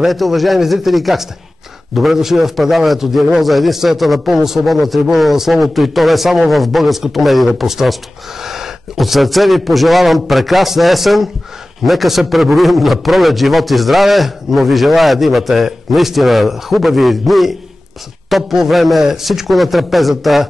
Здравейте, уважаеми зрители, как сте? Добре дошли в предаването Диагноза, единствената напълно свободна трибуна на словото и то не само в българското медийно пространство. От сърце ви пожелавам прекрасна есен, нека се преборим на пролет, живот и здраве, но ви желая да имате наистина хубави дни, топло време, всичко на трапезата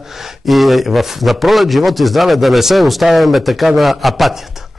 и в, на пролет, живот и здраве да не се оставяме така на апатията.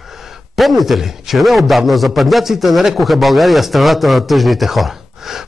Помните ли, че неотдавна западняците нарекоха България страната на тъжните хора?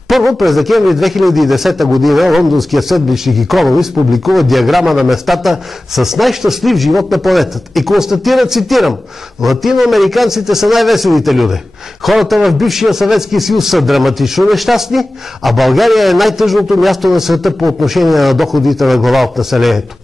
Първо, през декември 2010 година лондонският седмичник Икономис публикува диаграма на местата с най-щастлив живот на планетата и констатира, цитирам, латиноамериканците са най-веселите люди. Хората в бившия Съветски съюз са драматично нещастни, а България е най-тъжното място на света по отношение на доходите на глава от населението.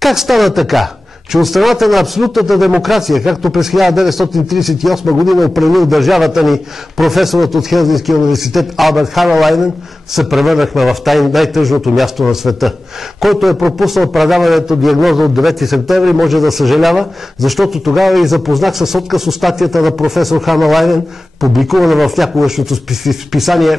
Как стана така? Че от страната на абсолютната демокрация, както през 1938 година определил държавата ни професорът от Хелзинския университет Алберт Хавелайнен, се превърнахме в тай, най-тъжното място на света. Който е пропуснал предаването диагноза от 9 септември, може да съжалява, защото тогава и запознах с отказ от статията на професор Хавелайнен, публикувана в някогашното списание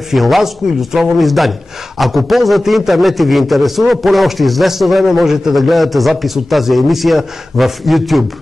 финландско иллюстровано издание. Ако ползвате интернет и ви интересува, поне още известно време можете да гледате запис от тази емисия в YouTube.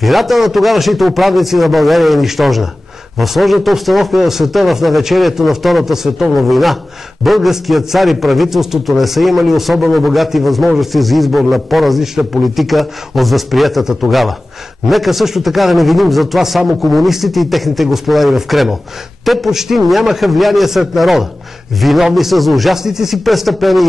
Вината на тогавашните управници на България е нищожна. В сложната обстановка на света в навечерието на Втората световна война, българският цар и правителството не са имали особено богати възможности за избор на по-различна политика от възприятата тогава. Нека също така да не виним за това само комунистите и техните господари в Кремъл. Те почти нямаха влияние сред народа. Виновни са за ужасните си престъпления,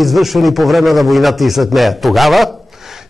извършвани по време на войната и след нея. Тогава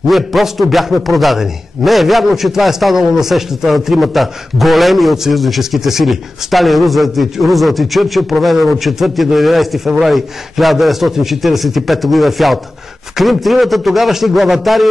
ние просто бяхме продадени. Не е вярно, че това е станало на сещата на тримата големи от съюзническите сили. Сталин, Рузвелт и, Рузвелт и Чърчил, проведено от 4 до 11 февруари 1945 година в Ялта. В Крим тримата тогавашни главатари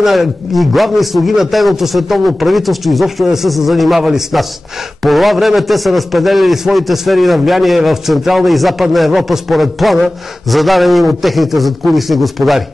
и главни слуги на тайното световно правителство изобщо не са се занимавали с нас. По това време те са разпределили своите сфери на влияние в Централна и Западна Европа според плана, зададен им от техните задкулисни господари.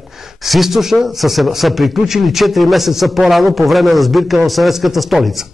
С източна са, се, са приключили 4 месеца по-рано по време на сбирка в съветската столица.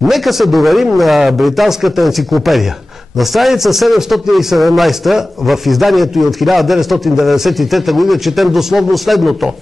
Нека се доверим на британската енциклопедия. На страница 717 в изданието и от 1993 година четем дословно следното.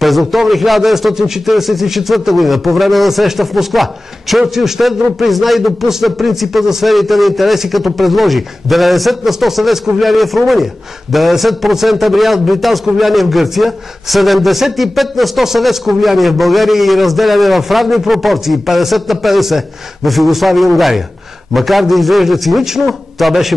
През октомври 1944 година, по време на среща в Москва, Чърчил щедро призна и допусна принципа за сферите на интереси, като предложи 90 на 100 съветско влияние в Румъния, 90% британско влияние в Гърция, 75 на 100 съветско влияние в България и разделяне в равни пропорции 50 на 50 в Югославия и Унгария. Макар да изглежда цинично, това беше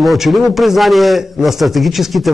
мълчаливо признание на стратегическите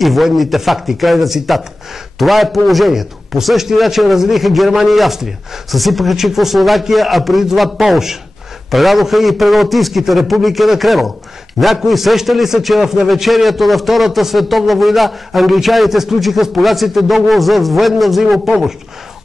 и военните факти. Край на цитата. Това е положението. По същия начин разделиха Германия и Австрия. Съсипаха Чехословакия, а преди това Полша. Предадоха и пребалтийските републики на Кремъл. Някои сещали са, че в навечерието на Втората световна война англичаните сключиха с поляците договор за военна взаимопомощ.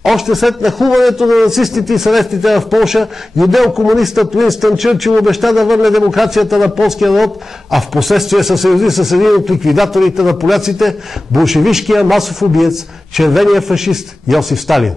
Още след нахуването на нацистите и съветите в Польша, юдел-комунистът Уинстън Чърчил обеща да върне демокрацията на полския народ, а в последствие се съюзи с един от ликвидаторите на поляците, болшевишкия масов убиец, червения фашист Йосиф Сталин.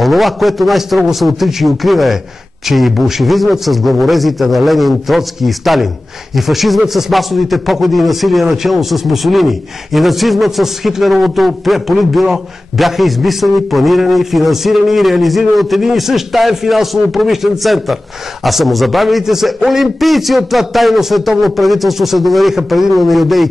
Онова, което най-строго се отрича и укрива е, че и болшевизмът с главорезите на Ленин, Троцки и Сталин, и фашизмът с масовите походи и насилие начало с Мусолини, и нацизмът с Хитлеровото политбюро бяха измислени, планирани, финансирани и реализирани от един и същ таен финансово-промишлен център. А самозабавилите се олимпийци от това тайно световно правителство се довериха предимно на юдеи и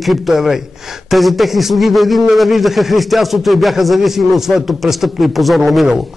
криптоевреи. Тези техни слуги до един ненавиждаха християнството и бяха зависими от своето престъпно и позорно минало.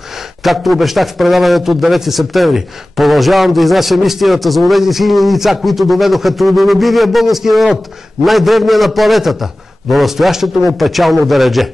Както обещах в предаването от 9 септември, Продължавам да изнасям истината за тези силни лица, които доведоха трудолюбивия български народ, най-древния на планетата, до настоящето му печално даредже.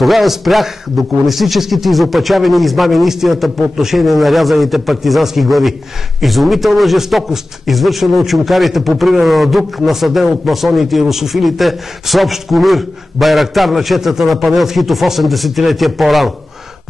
Тогава спрях до комунистическите изопачавани и измами истината по отношение на рязаните партизански глави. Изумителна жестокост, извършена от чумкарите по примера на друг, насъден от масоните и русофилите в съобщ комир, байрактар на четата на панел Хитов 8 десетилетия по-рано.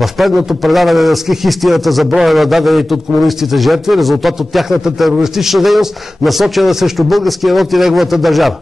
В предното предаване разкрих истината за броя на дадените от комунистите жертви, резултат от тяхната терористична дейност, насочена срещу българския народ и неговата държава.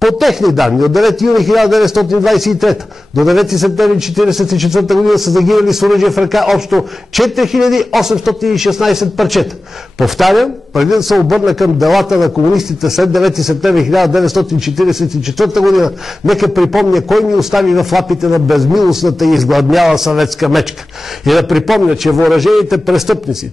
По техни данни, от 9 юни 1923 до 9 септември 1944 година са загинали с оръжие в ръка общо 4816 парчета. Повтарям, преди да се обърна към делата на комунистите след 9 септември 1944 година, нека припомня кой ни остави в лапите на безмилостната и изгладняла съветска мечка. И да припомня, че въоръжените престъпници,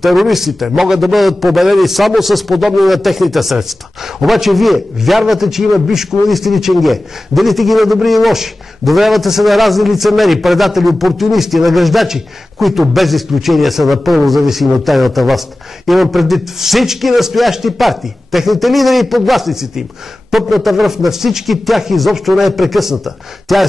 терористите могат да бъдат победени само с подобни на техните средства. Обаче вие вярвате, че има биш комунисти или ченге. Делите ги на добри и лоши. Доверявате се на разни лицемери, предатели, опортунисти, награждачи, които без изключение са напълно зависими от тайната власт. Имам предвид всички настоящи партии, техните лидери и подгласниците им. Пътната връв на всички тях изобщо не е прекъсната. Тя е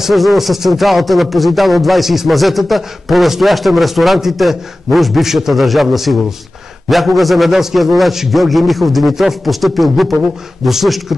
свързана с централата на Позитано 20 и с по-настоящем ресторантите на уж бившата държавна сигурност. Някога земеделският водач Георгий Михов Димитров поступил глупаво,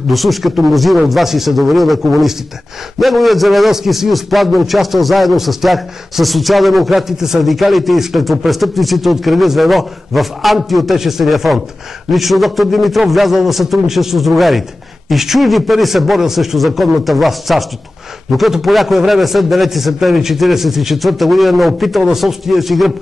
до суш като мнозина от вас и се доверил на комунистите. Неговият земеделски съюз плавно участвал заедно с тях, с социал-демократите, с радикалите и клетвопрестъпниците от кръга звено в антиотечествения фронт. Лично доктор Димитров влязал в сътрудничество с другарите. И чужди пари се борил срещу законната власт в царството. Докато по някое време след 9 септември 1944 година не опитал на собствения си гръб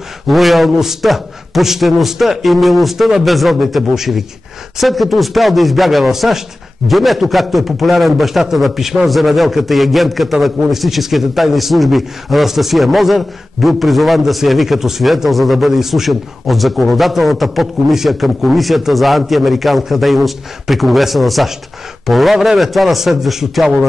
лоялността, почтеността и милостта на безродните болшевики. След като успял да избяга в САЩ, Гемето, както е популярен бащата на Пишман, земеделката и агентката на комунистическите тайни служби Анастасия Мозер, бил призован да се яви като свидетел, за да бъде изслушан от законодателната подкомисия към Комисията за антиамериканска дейност при Конгреса на САЩ. По това време това разследващо тяло на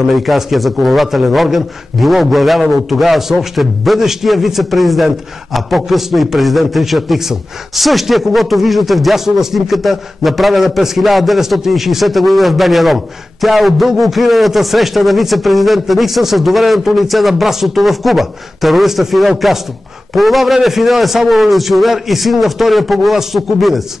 американския законодателен орган било оглавявано от тогава съобще бъдещия вице-президент, а по-късно и президент Ричард Никсън. Същия, когато виждате в дясно на снимката, направена през 1960 година в Белия дом. Тя е от дълго укриваната среща на вице-президента Никсън с довереното лице на братството в Куба, терориста Фидел Кастро. По това време Фидел е само революционер и син на втория по главство кубинец.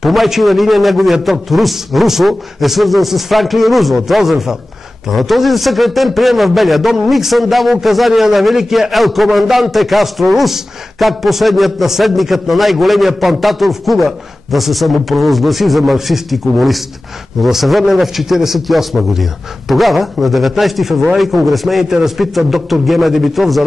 По майчина линия неговият род Рус, Русо е свързан с Франклин Рузвелт, Розенфелд. На този съкретен прием в Белия дом Никсън дава указания на великия ел команданте Кастро Рус, как последният наследникът на най-големия плантатор в Куба да се самопровъзгласи за марксист и комунист. Но да се върнем в 1948 година. Тогава, на 19 февруари, конгресмените разпитват доктор Гема Дебитров за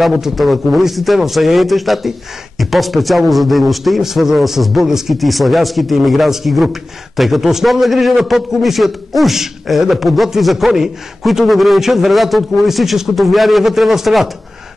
работата на комунистите в Съединените щати и по-специално за дейността им, свързана с българските и славянските иммигрантски групи. Тъй като основна грижа на подкомисията уж е да подготви закони, които да ограничат вредата от комунистическото влияние вътре в страната.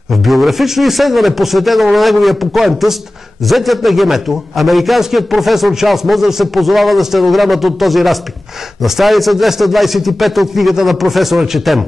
В биографично изследване, посветено на неговия покоен тъст, зетят на гемето, американският професор Чарлз Мозър се позовава на стенограмата от този разпит. На страница 225 от книгата на професора четем.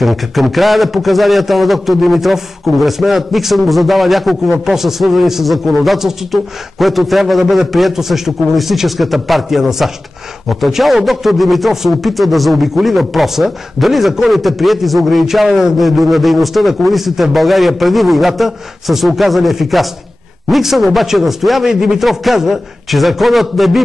Към, към края на показанията на доктор Димитров, конгресменът Никсън му задава няколко въпроса, свързани с законодателството, което трябва да бъде прието срещу Комунистическата партия на САЩ. Отначало доктор Димитров се опитва да заобиколи въпроса дали законите прияти за ограничаване на дейността на комунистите в България преди войната са се оказали ефикасни. Никсън обаче настоява и Димитров казва, че законът не би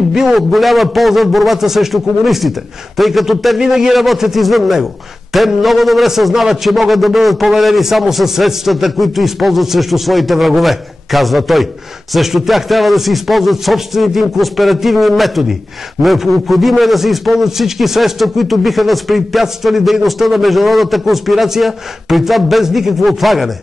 бил от голяма полза в борбата срещу комунистите, тъй като те винаги работят извън него. Те много добре съзнават, че могат да бъдат победени само с средствата, които използват срещу своите врагове, казва той. Срещу тях трябва да се използват собствените им конспиративни методи. Необходимо е да се използват всички средства, които биха възпрепятствали дейността на международната конспирация, при това без никакво отлагане.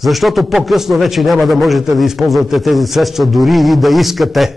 Защото по-късно вече няма да можете да използвате тези средства дори и да искате.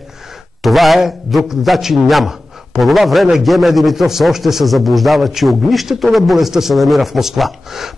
Това е, друг начин няма. По това време Геме Димитров все още се заблуждава, че огнището на болестта се намира в Москва.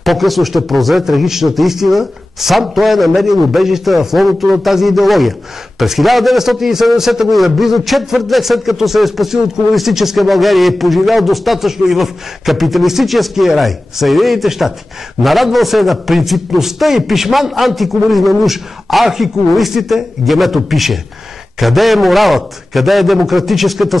По-късно ще прозре трагичната истина, сам той е намерил убежище в лоното на тази идеология. През 1970 година, близо четвърт век след като се е спасил от комунистическа България и поживял достатъчно и в капиталистическия рай, Съединените щати, нарадвал се на принципността и пишман антикомунизма муж, архикомунистите, Гемето пише – къде е моралът? Къде е демократическата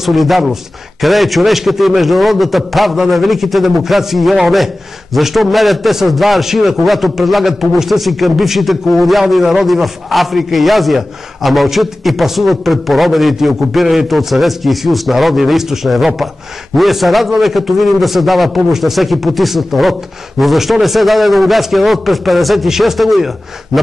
солидарност? Къде е човешката и международната правда на великите демокрации и ООН? Защо мерят те с два аршина, когато предлагат помощта си към бившите колониални народи в Африка и Азия, а мълчат и пасуват пред поробените и окупираните от Съветския съюз народи на източна Европа? Ние се радваме, като видим да се дава помощ на всеки потиснат народ, но защо не се даде на унгарския народ през 56-та година? На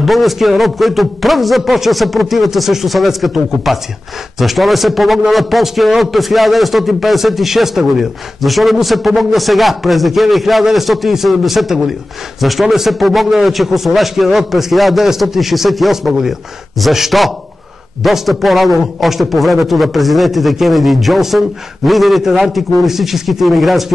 българския народ, който пръв започна съпротивата срещу съветската окупация? Окупация? Защо не се помогна на полския народ през 1956 година? Защо не му се помогна сега, през декември 1970 година? Защо не се помогна на чехословашкия народ през 1968 година? Защо? Доста по-рано, още по времето на президентите Кенеди и Джонсън, лидерите на антикомунистическите иммигрантски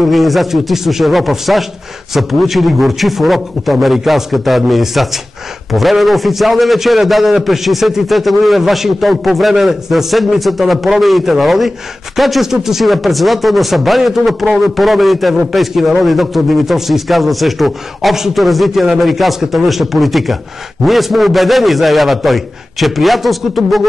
организации от Източна Европа в САЩ са получили горчив урок от американската администрация. По време на официална вечеря, дадена през 63 година в Вашингтон по време на седмицата на поробените народи, в качеството си на председател на събранието на поробените европейски народи, доктор Димитров се изказва срещу общото развитие на американската външна политика. Ние сме убедени, заявява той, че приятелското благо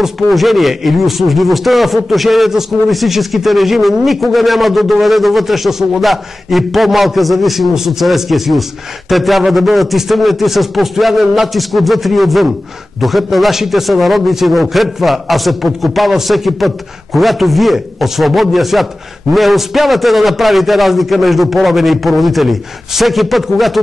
разположение или услужливостта в отношенията с комунистическите режими никога няма да доведе до вътрешна свобода и по-малка зависимост от Съветския съюз. Те трябва да бъдат изтъгнати с постоянен натиск отвътре и отвън. Духът на нашите сънародници не укрепва, а се подкопава всеки път, когато вие от свободния свят не успявате да направите разлика между поробени и породители. Всеки път, когато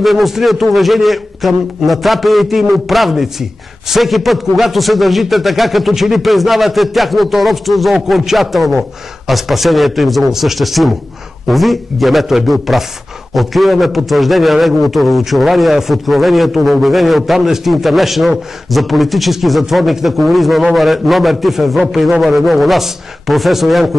демонстрирате уважение към натрапените им управници, всеки път, когато се държите така, като че ли признавате тяхното робство за окончателно, а спасението им за осъществимо. Ови, Гемето е бил прав. Откриваме потвърждение на неговото разочарование в откровението на обявение от Amnesty International за политически затворник на комунизма номер, номер ти в Европа и номер едно у нас, професор Янко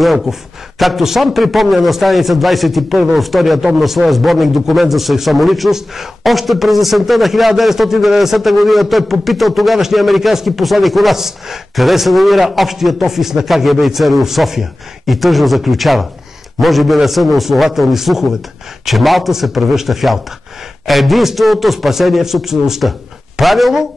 Янков. Както сам припомня на страница 21 във втория том на своя сборник документ за самоличност, още през есента на 1990 година той попитал тогавашния американски посланник у нас, къде се намира общият офис на КГБ и ЦРУ в София. И тъжно заключава – може би не са неоснователни слуховете, че Малта се превръща в Ялта. Единственото спасение е в собствеността. Правилно,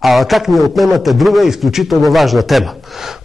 а как ни отнемате друга изключително важна тема.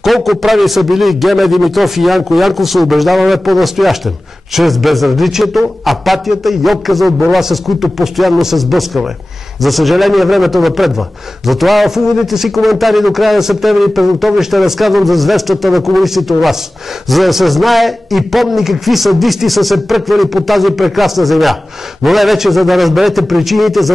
Колко прави са били Геме Димитров и Янко Янков се убеждаваме по-настоящем, чрез безразличието, апатията и отказа от борба, с които постоянно се сблъскваме. За съжаление, времето напредва. Затова в уводите си коментари до края на септември и през октомври ще разказвам за зверствата на комунистите у нас, за да се знае и помни какви садисти са се пръквали по тази прекрасна земя. Но не вече за да разберете причините за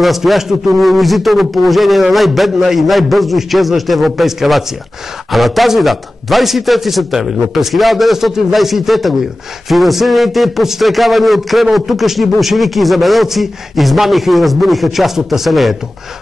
настоящото неунизително положение на най-бедна и най-бързо изчезваща европейска нация. А на тази дата, 23 септември, но през 1923 година, финансираните и подстрекавани от Кремъл тукашни болшевики и замеделци измамиха и разбуниха част от населението.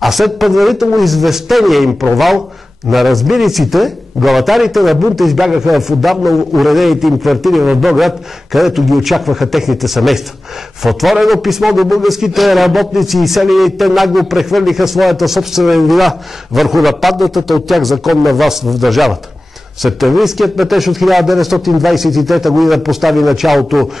А след предварително известение им провал, на разбириците, главатарите на бунта избягаха в отдавна уредените им квартири в Белград, където ги очакваха техните семейства. В отворено писмо до българските работници и селени те нагло прехвърлиха своята собствена вина върху нападнатата от тях законна власт в държавата. Септемврийският метеж от 1923 година постави началото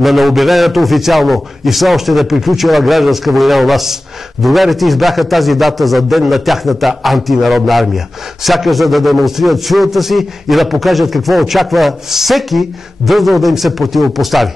на необявената официално и все още да приключила гражданска война у нас. Другарите избраха тази дата за ден на тяхната антинародна армия. Сякаш за да демонстрират силата си и да покажат какво очаква всеки дързнал да им се противопостави.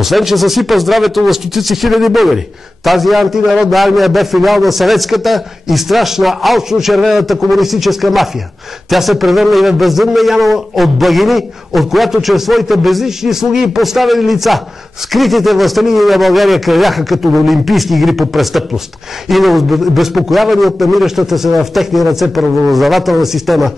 Освен, че съсипа здравето на стотици хиляди българи. Тази антинародна армия бе филиал на съветската и страшна алчно-червената комунистическа мафия. Тя се превърна и в бездънна яма от благини, от която чрез своите безлични слуги и поставени лица, скритите властелини на България кръвяха като на олимпийски игри по престъпност. И на безпокоявани от намиращата се в техни ръце правознавателна система,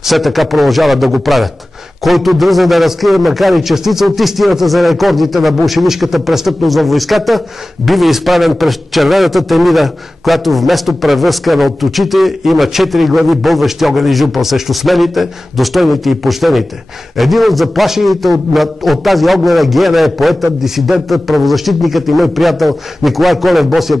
все така продължават да го правят. Който дръзна да разкрие макар и частица от истината за рекордите на болшевишката престъпност във войската, бива изправен през червената темида, която вместо превръзка от очите има четири глави бълващи огън и жупа срещу смелите, достойните и почтените. Един от заплашените от, от тази огнена гена е поетът, дисидентът, правозащитникът и мой приятел Николай Колев Босия,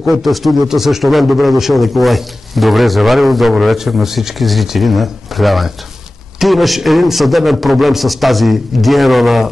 който е в студиото срещу мен. Добре дошъл, Николай. Добре заварил, добър вечер на всички зрители на предаването ти имаш един съдебен проблем с тази гиена на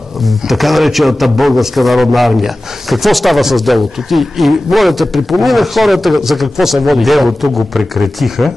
така наречената българска народна армия. Какво става с делото ти? И моля те припомнина хората за какво се води. Делото го прекратиха,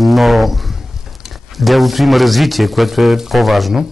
но делото има развитие, което е по-важно.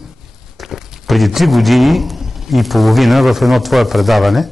Преди три години и половина в едно твое предаване,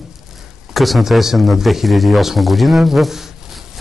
късната есен на 2008 година, в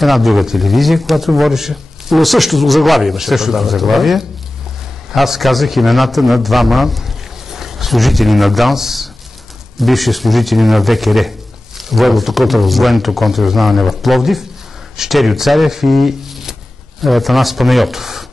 една друга телевизия, която водеше но същото заглавие имаше. Същото заглавие. Аз казах имената на двама служители на ДАНС, бивши служители на ВКР. Военното контраразузнаване. Военното контраразузнаване в Пловдив, Щерио Царев и е, Танас Панайотов.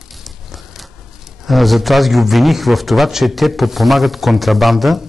затова аз ги обвиних в това, че те подпомагат контрабанда,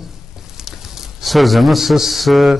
свързана с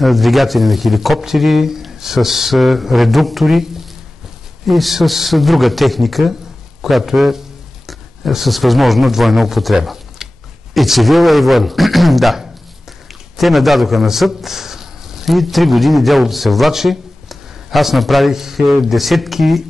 двигатели на хеликоптери, с редуктори и с друга техника, която е с възможна двойна употреба. И цивилна и военна. да. Те ме дадоха на съд и три години делото се влачи. Аз направих е, десетки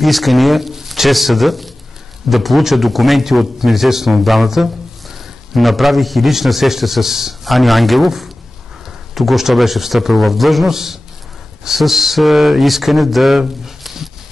искания чрез съда да получа документи от Министерството на отбраната. Направих и лична сеща с Ани Ангелов, току-що беше встъпил в длъжност, с е, искане да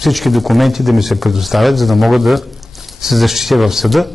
всички документи да ми се предоставят, за да мога да се защитя в съда.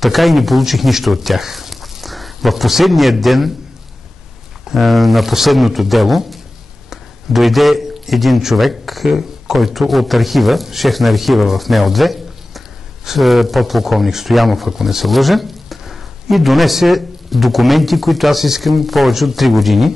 Така и не получих нищо от тях. В последния ден е, на последното дело дойде един човек, е, който от архива, шеф на архива в НЕО-2, е, подполковник Стоянов, ако не се лъжа, и донесе документи, които аз искам повече от 3 години,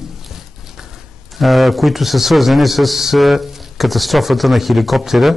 е, които са свързани с е, катастрофата на хеликоптера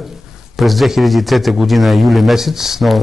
през 2003 година, юли месец, на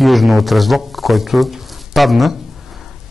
южно от Разлог, който падна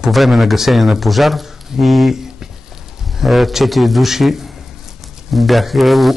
по време на гасение на пожар и четири души бяха,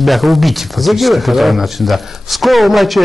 бяха убити. Загинаха, да. начин, да. Скоро майче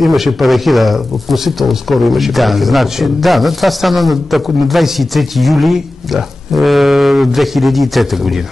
имаше парахида, относително скоро имаше да, парахида. Значи, да, да, това стана на, на 23 юли да. е, 2003 година.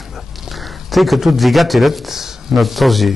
Тъй като двигателят на този,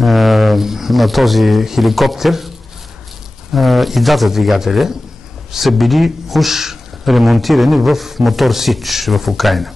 е, на този хеликоптер е, и двата двигателя са били уж ремонтирани в мотор Сич в Украина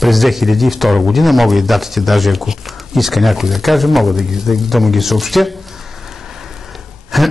през 2002 година. Мога и датите, даже ако иска някой да каже, мога да, ги, да, да му ги съобщя.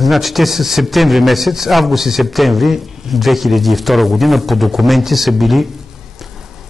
значи те са септември месец, август и септември 2002 година по документи са били,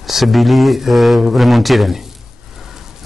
са били е, ремонтирани.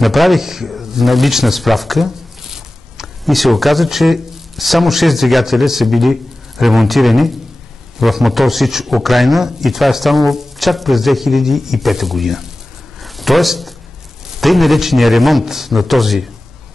Направих налична справка и се оказа, че само 6 двигателя са били ремонтирани в мотор Сич Украина и това е станало чак през 2005 година. Тоест, тъй наречения ремонт на, този,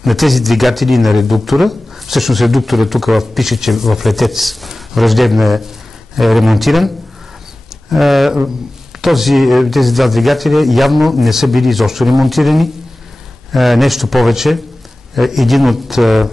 на тези двигатели на редуктора, всъщност редуктора тук пише, че в летец враждебно е, е ремонтиран, е, този, е, тези два двигателя явно не са били изобщо ремонтирани. Е, нещо повече, е, един от е,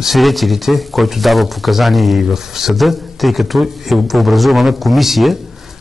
свидетелите, който дава показания и в съда, тъй като е образувана комисия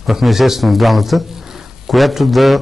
в Министерството на отбраната, която да,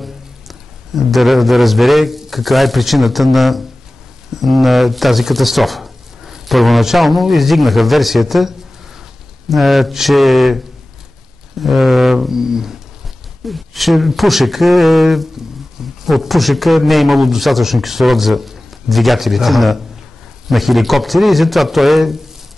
да, да разбере каква е причината на, на тази катастрофа. Първоначално издигнаха версията, а, че, а, че пушека е, от пушека не е имало достатъчно кислород за двигателите ага. на, на хеликоптери и затова той е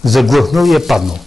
заглъхнал и е паднал.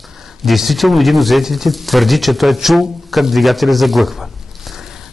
Действително един от свидетелите твърди, че той е чул как двигателя заглъхва.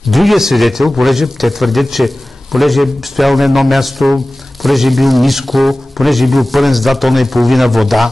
Другия свидетел, понеже те твърдят, че понеже е стоял на едно място, понеже е бил ниско, понеже е бил пълен с 2 тона и половина вода,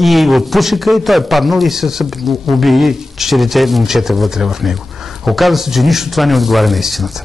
и от пушека и той е паднал и се, се уби четирите момчета вътре в него. Оказва се, че нищо това не отговаря на истината.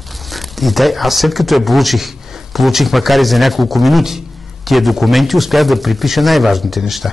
И те, аз след като я получих, получих макар и за няколко минути, тия документи успях да припиша най-важните неща.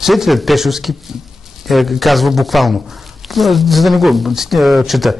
Светлият Пешовски е, казва буквално, за да не го е, чета,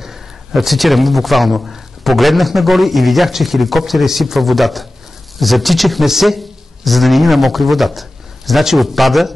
цитирам буквално, погледнах нагоре и видях, че хеликоптер изсипва водата. Затичахме се, за да не ни намокри водата. Значи отпада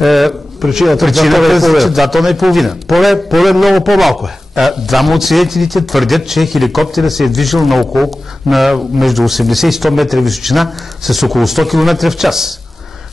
е, причината, причината е 2 тона и половина. Поле, поле много по-малко е. Двама от свидетелите твърдят, че хеликоптера се е движил на около, на между 80 и 100 метра височина с около 100 км в час.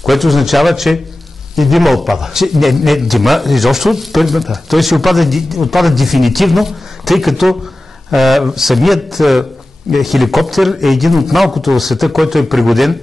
Което означава, че и дима отпада. Че, не, не, дима, изобщо, той, да. той си отпада, отпада дефинитивно, тъй като а, самият а, хеликоптер е един от малкото в света, който е пригоден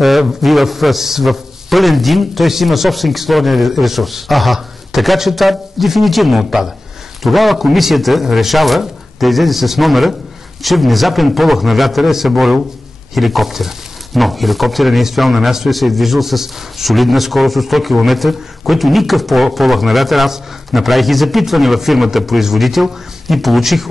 а, в, в, в пълен дим, той си има собствен кислороден ресурс. Аха. Така че това дефинитивно отпада. Тогава комисията решава да излезе с номера, че внезапен полъх на вятъра е съборил хеликоптера. Но хеликоптера не е стоял на място и се е движил с солидна скорост от 100 км, който никакъв полъх на вятър. Аз направих и запитване в фирмата производител и получих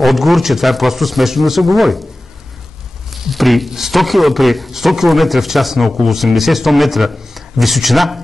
отговор, че това е просто смешно да се говори. при 100, км, при 100 км в час на около 80-100 метра височина,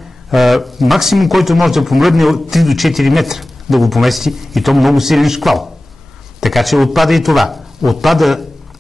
максимум, който може да помръдне е от 3 до 4 метра да го помести и то много силен шквал. Така че отпада и това. Отпада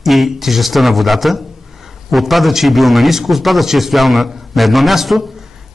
и тежестта на водата, отпада, че е бил на ниско, отпада, че е стоял на, на едно място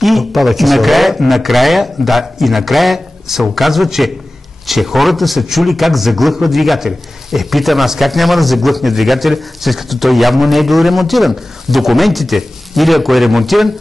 и Отпада накрая, накрая, да, и накрая се оказва, че, че хората са чули как заглъхва двигателя. Е, питам аз, как няма да заглъхне двигателя, след като той явно не е бил ремонтиран. Документите, или ако е ремонтиран,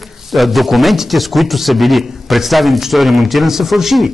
документите, с които са били представени, че той е ремонтиран, са фалшиви.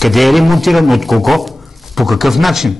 Къде е ремонтиран, от кого, по какъв начин.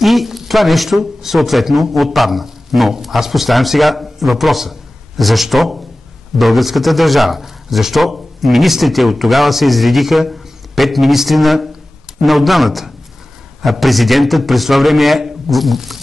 И това нещо съответно отпадна. Но аз поставям сега въпроса. Защо българската държава? Защо министрите от тогава се изредиха пет министри на, на отданата? А президентът през това време е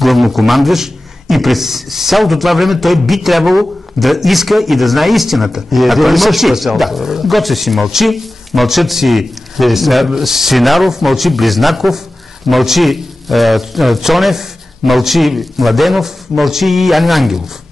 главнокомандващ и през цялото това време той би трябвало да иска и да знае истината. И а той мълчи. Да. Гоце си мълчи, мълчат си А, Свинаров, мълчи Близнаков, мълчи а, Цонев, мълчи Младенов, мълчи и Ани Ангелов.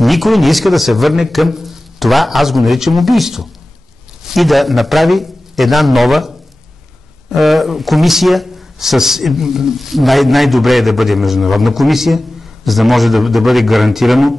Никой не иска да се върне към това, аз го наричам убийство. И да направи една нова а, комисия с най- най-добре е да бъде международна комисия, за да може да, да бъде гарантирано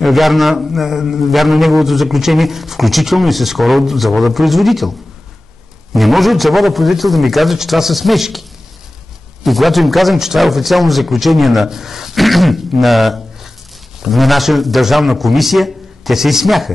е, вярна, е, вярно неговото заключение, включително и с хора от завода производител. Не може от завода производител да ми казва, че това са смешки. И когато им казвам, че това е официално заключение на, на, на наша държавна комисия, те се изсмяха.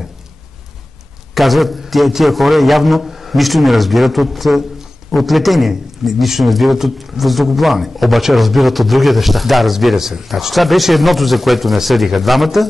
Казват, тия, тия хора явно нищо не разбират от, е, от летение, ни- нищо не разбират от въздухоплаване. Обаче разбират от други неща. Да, разбира се. Значи, това беше едното, за което не съдиха двамата.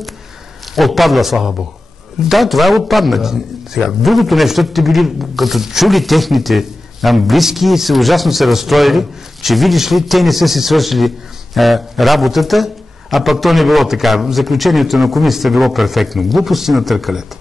Отпадна, слава Богу. Да, това е отпаднати. Сега, другото нещо, те били, като чули техните там близки, се ужасно се разстроили, че видиш ли, те не са си свършили е, работата, а пък то не било така. Заключението на комисията е било перфектно. Глупости на търкалета.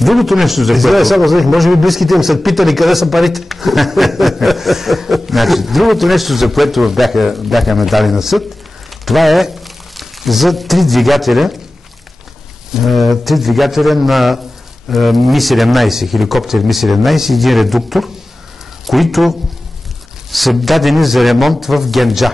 Другото нещо, за което... само за може би близките им са питали къде са парите. Значи, другото нещо, за което бяха, бяха ме дали на съд, това е за три двигателя, три двигателя на е, Ми-17, хеликоптер Ми-17 и един редуктор, които са дадени за ремонт в Генджа.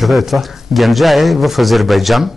къде е това? Генджа е в Азербайджан.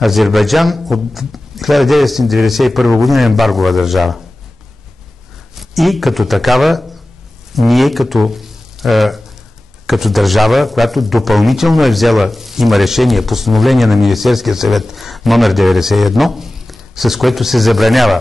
Азербайджан от 1991 година е ембаргова държава. И като такава, ние като, е, като държава, която допълнително е взела, има решение, постановление на Министерския съвет номер 91, с което се забранява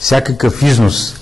всякакъв износ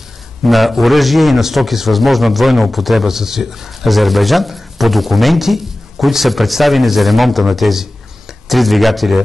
на оръжие и на стоки с възможна двойна употреба с Азербайджан по документи, които са представени за ремонта на тези три двигателя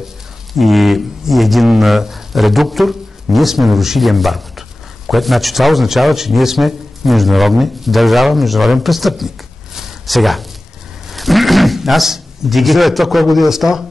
и, и един а, редуктор, ние сме нарушили ембаргото. Което, значи, това означава, че ние сме международни държава, международен престъпник. Сега, аз дигах, Извинявай, това коя година става?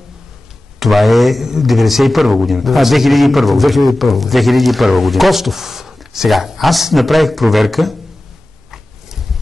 това е 91 година, а 2001 година. 2001 година. 2001 година. Костов. Сега, аз направих проверка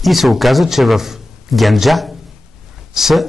и се оказа, че в Генджа са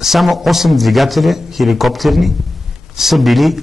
само 8 двигателя хеликоптерни са били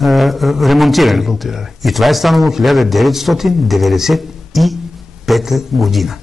а, а, ремонтирани. Ремонтирани. И това е станало 1995 година.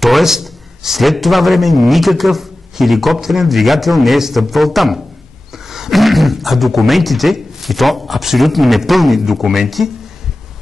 Тоест, след това време никакъв хеликоптерен двигател не е стъпвал там. А документите, и то абсолютно непълни документи,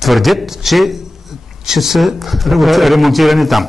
твърдят, че, че са ремонтирани, там.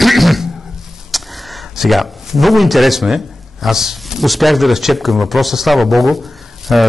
Сега, много интересно е, аз успях да разчепкам въпроса, слава Богу,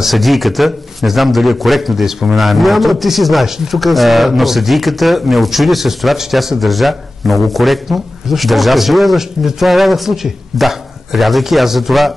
съдийката, не знам дали е коректно да я споменавам Няма, ти си знаеш. Тук а, но съдийката ме очуди с това, че тя се държа много коректно. Защо? Държа Кажи, се... защо? Това е рядък случай. Да, рядък и аз за това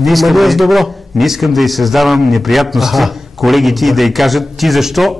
не искам, е да, с добро. не искам да й създавам неприятности Аха. колегите и да й кажат ти защо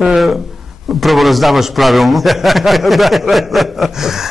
е, правораздаваш правилно.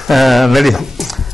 е, нали?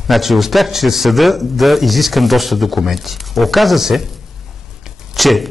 Значи успях чрез съда да изискам доста документи. Оказа се, че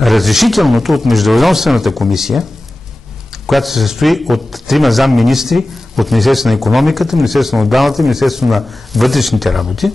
разрешителното от Междуведомствената комисия, която се състои от трима замминистри от Министерството на економиката, Министерството на отбраната и Министерството на вътрешните работи,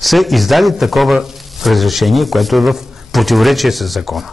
са издали такова разрешение, което е в противоречие с закона.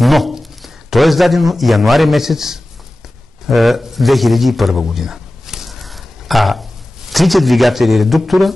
Но, то е издадено януари месец е, 2001 година. А трите двигатели редуктора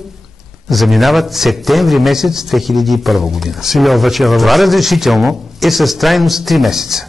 заминават септември месец 2001 година. Симеон на Това разрешително е с трайност 3 месеца.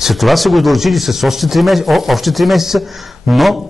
След това са го удължили с още 3 месеца, о, още 3 месеца, но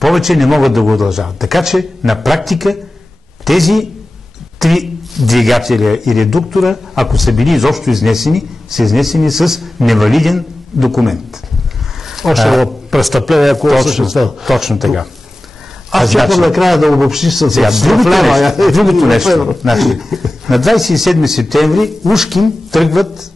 повече не могат да го удължават. Така че на практика тези три двигателя и редуктора, ако са били изобщо изнесени, са изнесени с невалиден документ. Още А, престъпление, ако Точно, точно така. Аз Значи- чакам накрая да обобщиш с Сега, другото нещо, другото нещо. Значи, на 27 септември Ушкин тръгват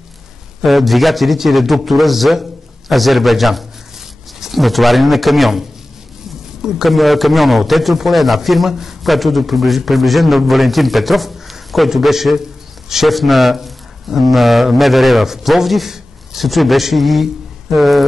е, двигателите и редуктора за Азербайджан. Натоварени на камион. Кам, камиона от Етрополе, една фирма, която е приближен, приближен на Валентин Петров, който беше шеф на, на МВР в Пловдив, след беше и е,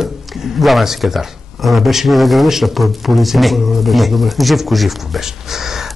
главен секретар. А не беше ли на гранична по- полиция? Не, беше не, добре. Живко Живко беше.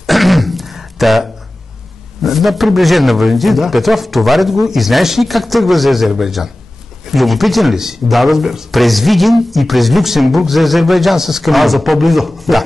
Та, на, на приближен на Валентин Да. Петров, товарят го и знаеш ли как тръгва за Азербайджан? Любопитен ли си? Да, разбира се. През Видин и през Люксембург за Азербайджан с камион. А, за по-близо. Да.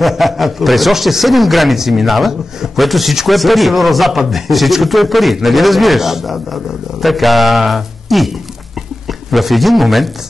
През още 7 граници минава, което всичко е пари. северо-западни. Всичкото е пари, нали разбираш? Да, да, да, да, да. Така. И в един момент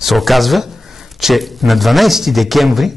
се оказва, че на 12 декември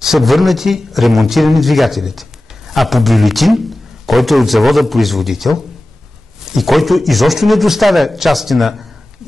са върнати ремонтирани двигателите. А по бюлетин, който е от завода производител и който изобщо не доставя части на,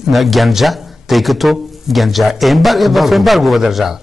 на Гянджа, тъй като Гянджа е, ембар, е в ембаргова държава.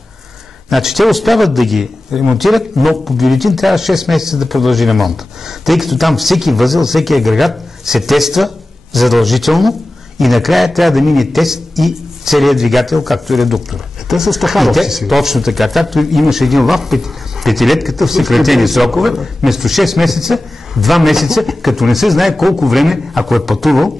Значи те успяват да ги ремонтират, но по бюлетин трябва 6 месеца да продължи ремонта. Тъй като там всеки възел, всеки агрегат се тества задължително и накрая трябва да мине тест и целият двигател, както и редуктора. Е, Те са стахановци си. точно така. Както имаше един лав, пет, петилетката в съкратени срокове, вместо 6 месеца, 2 месеца, като не се знае колко време, ако е пътувал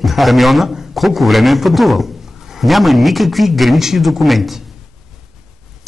камиона, колко време е пътувал. Няма никакви гранични документи.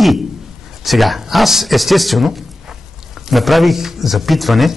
И сега, аз естествено направих запитване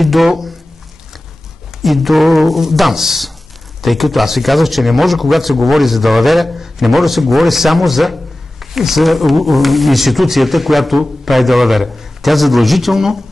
и до, и до ДАНС. Тъй като аз ви казах, че не може, когато се говори за далавера, не може да се говори само за, за институцията, която прави далавера. Тя задължително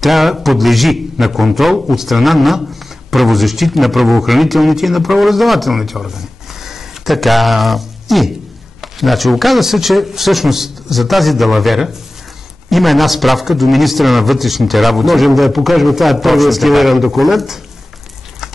трябва подлежи на контрол от страна на правозащит, на правоохранителните и на правораздавателните органи. Така и, значи, оказа се, че всъщност за тази далавера има една справка до министра на вътрешните работи. Можем да я покажем. Това е първият сканиран документ.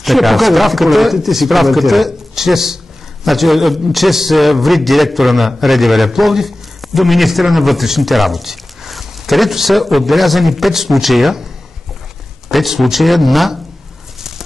Ще Така, покажем справката, ти си справката чрез, значи, е, чрез е, ВРИД директора на РДВР Пловдив до министра на вътрешните работи, където са отбелязани пет случая, пет случая на,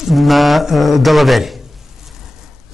на е, далавери.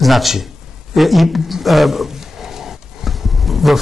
Значи, и, е, в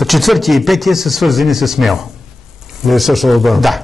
е, четвъртия и петия са свързани с МЕО. Министерство на. Да.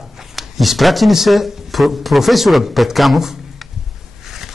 Изпратени са про- професорът Петканов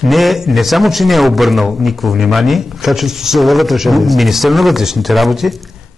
не, не само, че не е обърнал никакво внимание, Качеството на вътрешен министър на вътрешните работи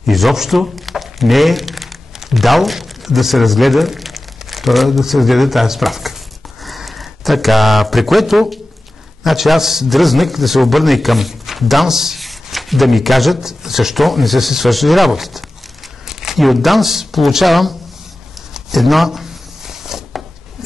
изобщо не е дал да се разгледа да се разгледа тази справка. Така, при което значи аз дръзнах да се обърна и към ДАНС да ми кажат защо не са се свършили работата. И от ДАНС получавам едно,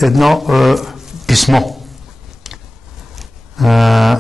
едно е, писмо. А,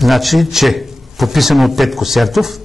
значи, че подписано от Петко Сертов,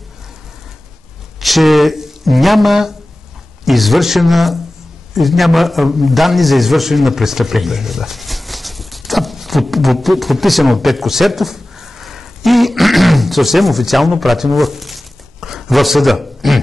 че няма извършена няма данни за извършване на престъпление. Под- подписано от Петко Сертов и съвсем официално пратено в, в съда.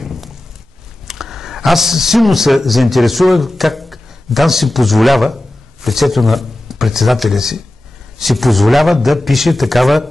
Аз силно се заинтересувах как Дан си позволява, в лицето на председателя си, си позволява да пише такава,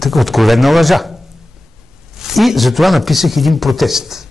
така откровенна лъжа. И затова написах един протест.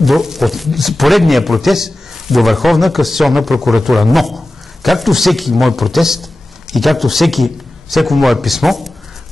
До, от, поредния протест до Върховна касационна прокуратура. Но, както всеки мой протест и както всеки, всеко мое писмо,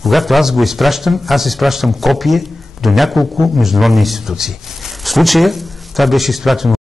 когато аз го изпращам, аз изпращам копие до няколко международни институции. В случая това беше изпратено,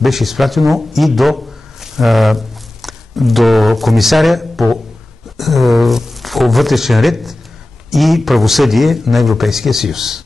беше изпратено и до, а, до комисаря по а, вътрешен ред и правосъдие на Европейския съюз.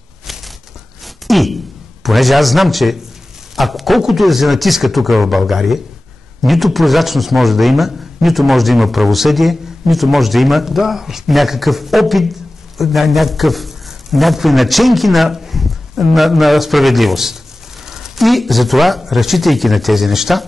И, понеже аз знам, че ако колкото да се натиска тук в България, нито прозрачност може да има, нито може да има правосъдие, нито може да има Да. някакъв опит, ня- някакъв, някакви наченки на, на, на справедливост. И затова, разчитайки на тези неща,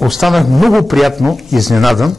останах много приятно изненадан,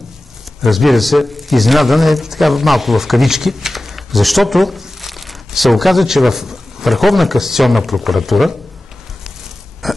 разбира се, изненадан е така малко в кавички, защото се оказа, че в Върховна касационна прокуратура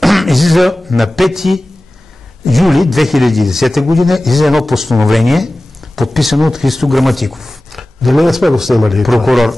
излиза на 5 юли 2010 година излиза едно постановление, подписано от Христо Граматиков, Дали не сме го снимали? прокурор.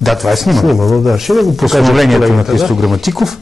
Да, това е снимано. Снимано, да. Ще го Постановлението на Христо? Граматиков.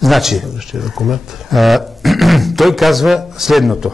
Значи, а, той казва следното.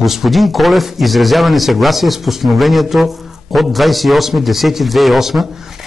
Господин Колев изразява несъгласие с постановлението от 28.10.2008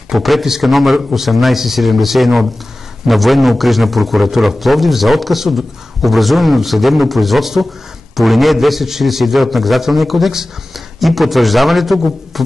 по преписка номер 1871 на военно-окръжна прокуратура в Пловдив за отказ от образуване на съдебно производство по линия 242 от наказателния кодекс и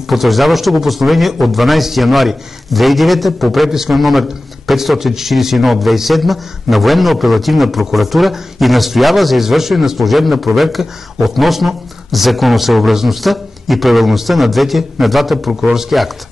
потвърждаващо го постановление от 12 януари 2009 по преписка номер 541 от 2007 на военно-апелативна прокуратура и настоява за извършване на служебна проверка относно законосъобразността и правилността на, двете, на двата прокурорски акта.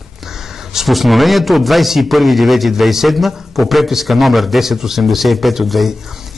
С постановлението от 21.9.2007 по преписка номер 1085 от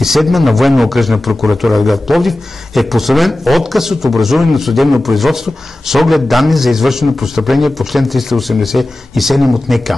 2007 на военно-окръжна прокуратура в град Пловдив е постановен отказ от образуване на съдебно производство с оглед данни за извършено престъпление по член 387 от НК.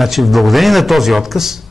Значи, благодарение на този отказ,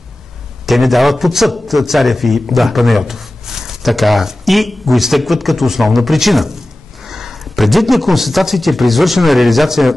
те не дават под съд Царев и, да. и Панайотов. Така, и го изтъкват като основна причина. Предвид на констатациите при извършена реализация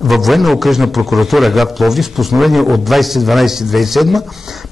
във военна окръжна прокуратура град Пловдив с постановление от 2012-2007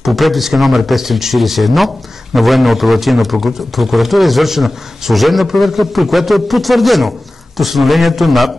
по преписка номер 541 на военна прокуратура, прокуратура е извършена служебна проверка, при което е потвърдено постановлението на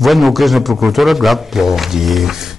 военна окръжна прокуратура град Пловдив.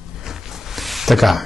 Така,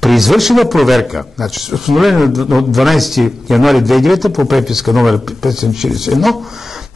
при извършена проверка, значи с постановление от 12 януари 2009 по преписка номер 541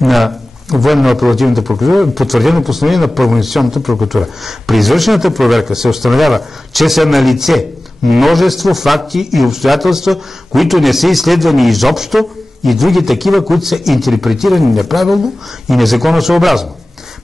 на военно-апелативната прокуратура потвърдено постановление на първоинституционната прокуратура. При извършената проверка се установява, че са на лице множество факти и обстоятелства, които не са изследвани изобщо и други такива, които са интерпретирани неправилно и незаконосъобразно.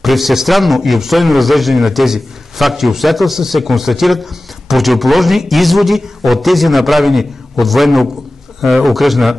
При всестранно и обстойно разглеждане на тези факти и обстоятелства се констатират противоположни изводи от тези направени от военно-окръжна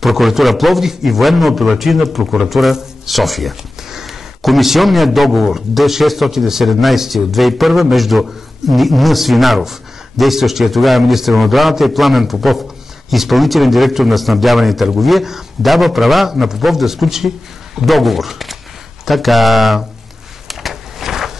прокуратура Пловдив и военно-апелативна прокуратура София. Комисионният договор Д-617 от 2001 между Н. Свинаров, действащия тогава министър на отбраната и Пламен Попов, изпълнителен директор на снабдяване и търговия, дава права на Попов да сключи договор. Така,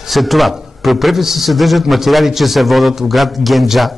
след това, при препис се съдържат материали, че се водят в град Генджа,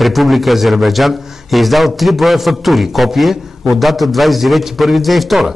Република Азербайджан, е издал три броя фактури, копие от дата 29.1.2002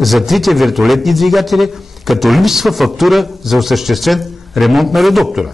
за трите вертолетни двигатели, като липсва фактура за осъществен ремонт на редуктора.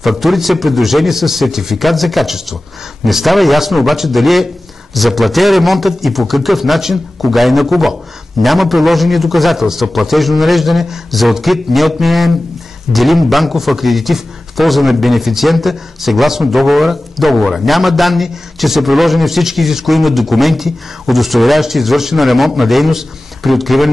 Фактурите са придружени с сертификат за качество. Не става ясно обаче дали е заплатен ремонтът и по какъв начин, кога и на кого. Няма приложени доказателства, платежно нареждане за открит, неотменен делим банков акредитив в полза на бенефициента съгласно договора, договора. Няма данни, че са приложени всички изискуеми документи, удостоверяващи извършена ремонтна дейност при откриване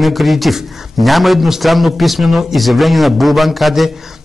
на кредитив. Няма едностранно писмено изявление на Булбанк АД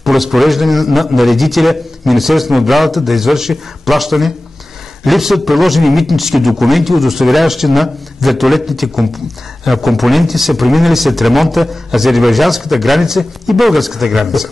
по разпореждане на наредителя Министерството на отбраната да извърши плащане Липсват приложени митнически документи, удостоверяващи на вертолетните комп... компоненти са преминали след ремонта азербайджанската граница и българската граница.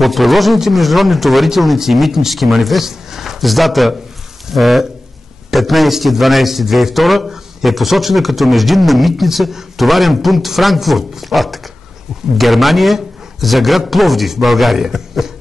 От приложените международни товарителници и митнически манифест с дата е, 15.12.2002 е посочена като междинна митница товарен пункт Франкфурт, А. Германия за град Пловдив, България.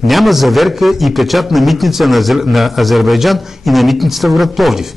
Няма заверка и печат на митница на, Азер... на Азербайджан и на митницата в град Пловдив.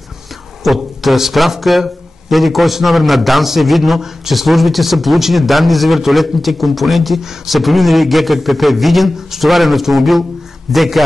От справка еди кой си номер на ДАНС е видно, че службите са получени данни за вертолетните компоненти, са преминали ГКПП Видин с товарен автомобил ДК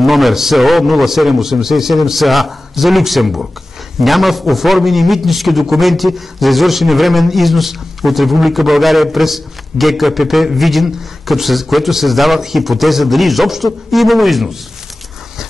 номер СО 0787 СА за Люксембург. Няма оформени митнически документи за извършен времен износ от Република България през ГКПП Видин, което създава хипотеза дали изобщо е имало износ.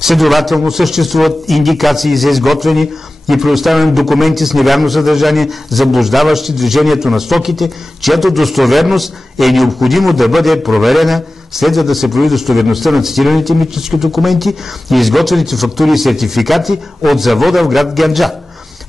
Следователно съществуват индикации за изготвени и предоставяне документи с невярно съдържание, заблуждаващи движението на стоките, чиято достоверност е необходимо да бъде проверена, следва да се провери достоверността на цитираните митнически документи и изготвените фактури и сертификати от завода в град Гянджа.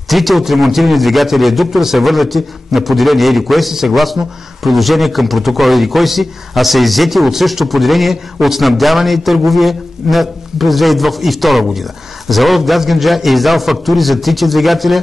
Трите отремонтирани двигатели и дуктора са върнати на поделение Еди Койси съгласно приложение към протокола Еди Койси, а са иззети от същото поделение от снабдяване и търговия на, през 2002 година. Заводът Газганджа е издал фактури за трите двигателя,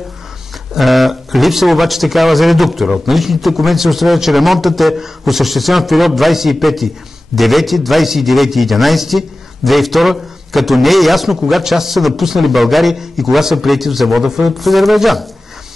липса обаче такава за редуктора. От наличните документи се установява, че ремонтът е осъществен в период 25 9, 29 11 2002 като не е ясно кога част са напуснали България и кога са прияти в завода в Азербайджан.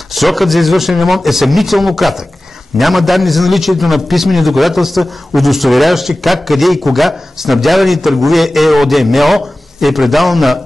Срокът за извършен ремонт е съмнително кратък. Няма данни за наличието на писмени доказателства, удостоверяващи как, къде и кога снабдяване и търговия ЕОД МЕО е предал на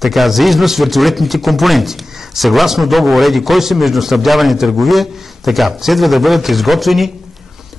така, за износ вертолетните компоненти. Съгласно договор Еди кой се между снабдяване и търговия, така, следва да бъдат изготвени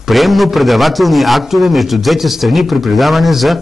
приемно-предавателни актове между двете страни при предаване за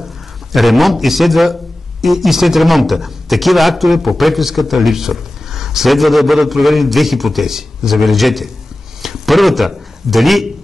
ремонт и следва и, и след ремонта. Такива актове по преписката липсват. Следва да бъдат проверени две хипотези. Забележете. Първата, дали,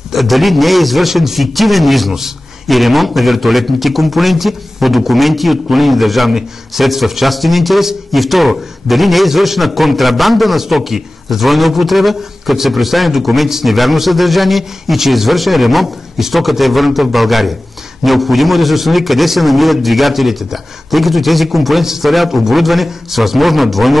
дали не е извършен фиктивен износ и ремонт на вертолетните компоненти по документи и отклонени държавни средства в частен интерес. И второ, дали не е извършена контрабанда на стоки с двойна употреба, като се представени документи с невярно съдържание и че е извършен ремонт и стоката е върната в България. Необходимо е да се установи къде се намират двигателите, тъй като тези компоненти съставляват оборудване с възможна двойна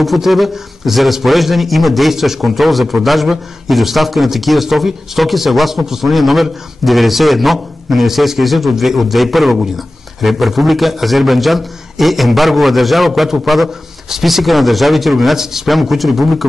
употреба. За разпореждане има действащ контрол за продажба и доставка на такива стоки, стоки съгласно постановление номер 91 на Министерския съд от 2001 година. Република Азербайджан е ембаргова държава, която попада в списъка на държавите и организациите, спрямо които Република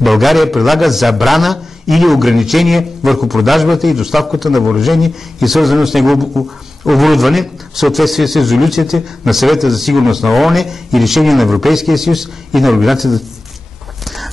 България предлага забрана или ограничение върху продажбата и доставката на въоръжение и свързано с него оборудване в съответствие с резолюцията на съвета за сигурност на ООН и решение на Европейския съюз и на Организацията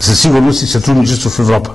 за сигурност и сътрудничество в Европа.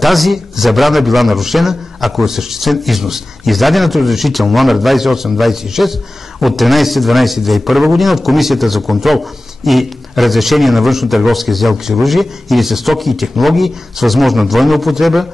Тази забрана била нарушена, ако е осъществен износ. Издаденото разрешително номер 2826 от 13.12.2001 година от Комисията за контрол и разрешение на външно-търговски сделки с оръжие или с стоки и технологии с възможна двойна употреба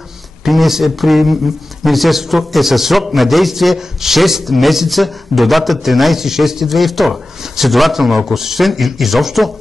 при Министерството е със срок на действие 6 месеца до дата 13.6.2002. Следователно, ако осъществен изобщо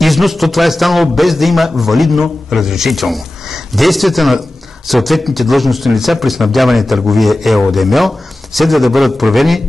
износ, то това е станало без да има валидно разрешително. Действията на съответните длъжностни лица при снабдяване и търговия ЕОДМО следва да бъдат проверени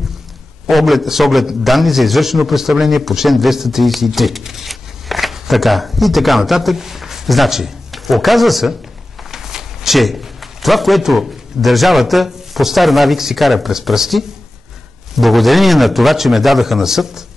оглед, с оглед данни за извършено представление по член 233. Така и така нататък. Значи, оказва се, че това, което държавата по стар навик си кара през пръсти, благодарение на това, че ме дадаха на съд,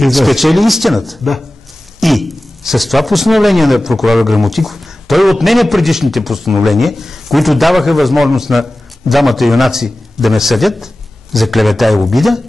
и спечели истината. Да. И с това постановление на прокурора Грамотиков, той отменя предишните постановления, които даваха възможност на двамата юнаци да ме съдят за клевета и обида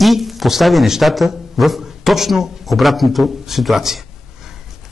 и поставя нещата в точно обратното ситуация.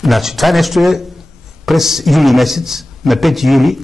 Значи, това нещо е през юли месец, на 5 юли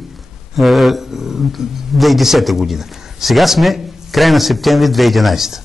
2010 година. Сега сме край на септември 2011.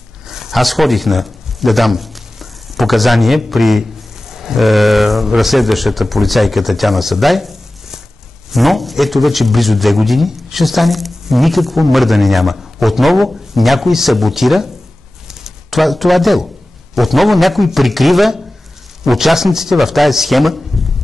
Аз ходих на, да дам показания при е, разследващата полицайка Татяна Садай, но ето вече близо две години ще стане, никакво мърдане няма. Отново някой саботира това, това дело. Отново някой прикрива участниците в тази схема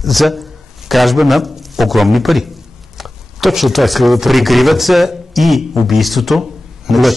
за кражба на огромни пари. Точно това искам да Прикриват се и убийството на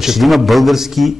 четирима български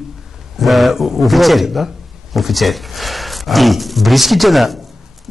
а, офицери. Да? Офицери. А... И близките на,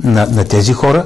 на, на тези хора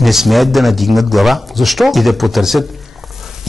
не смеят да надигнат глава. Защо? И да потърсят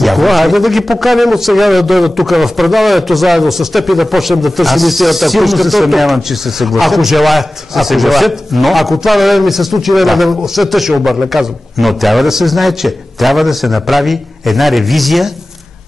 Явно, Айде да ги поканим от сега да дойдат тук в предаването заедно с теб и да почнем да търсим истината. Аз силно се съмнявам, че се съгласят. Ако желаят. Се ако съгласят, желаят. Но... Ако това да ми се случи, да. да света ще обърне, казвам. Но трябва да се знае, че трябва да се направи една ревизия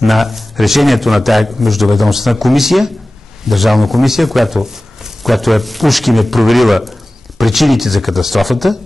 на решението на тази междуведомствена комисия, държавна комисия, която, която е ушки ме проверила причините за катастрофата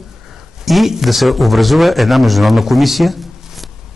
и да се образува една международна комисия,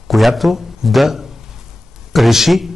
която да реши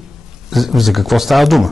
за, какво става дума.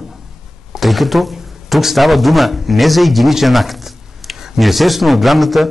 Тъй като тук става дума не за единичен акт. Министерството на отбраната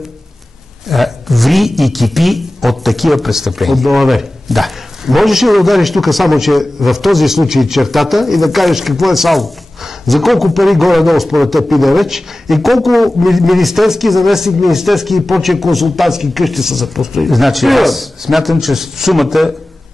ври и кипи от такива престъпления. От долавери. Да. Можеш ли да удариш тук само, че в този случай чертата и да кажеш какво е салото? За колко пари горе-долу според теб иде реч и колко ми- министерски, заместник министерски и прочие консултантски къщи са се построили? Значи аз смятам, че сумата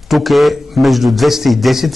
тук е между 210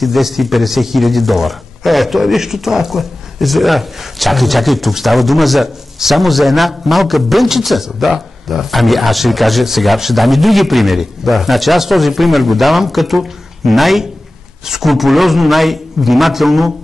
и 250 хиляди долара. Е, то е нищо това, кое. Извинявай. Чакай, чакай, тук става дума за, само за една малка брънчица. Да, да. Ами аз ще ви кажа, сега ще дам и други примери. Да. Значи аз този пример го давам като най-скрупулезно, най-внимателно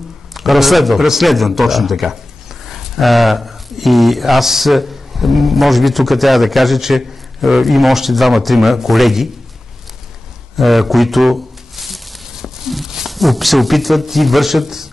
Разследван. разследван, точно така. А, и аз, а, може би тук трябва да кажа, че а, има още двама-трима колеги, а, които оп- се опитват и вършат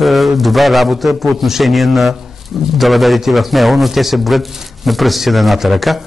а, добра работа по отношение на далаберите в МЕО, но те се броят на пръстите на едната ръка.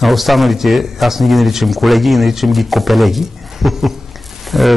А останалите, аз не ги наричам колеги, наричам ги копелеги,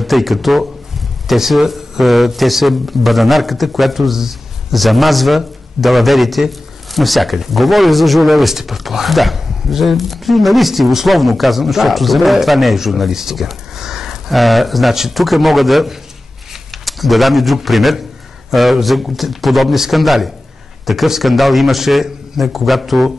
тъй като те са, те са баданарката, която замазва далаверите навсякъде. Говори за журналисти, предполагам. Да, за журналисти, условно казано, защото за добре. мен това не е журналистика. А, значи, тук мога да, да дам и друг пример а, за подобни скандали. Такъв скандал имаше, а, когато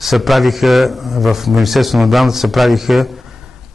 се правиха в Министерството на отбраната се правиха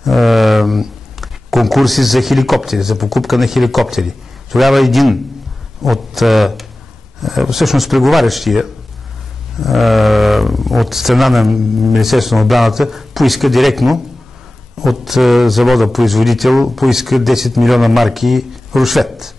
а, конкурси за хеликоптери, за покупка на хеликоптери. Тогава един от а, а, всъщност преговарящия а, от страна на Министерството на отбраната поиска директно от завода производител поиска 10 милиона марки Рушвет.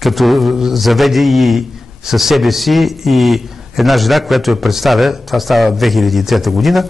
Като заведе и със себе си и една жена, която я представя, това става 2003 година,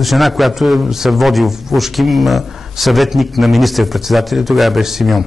жена, която е, се води в Ушким съветник на министър-председателя, тогава беше Симеон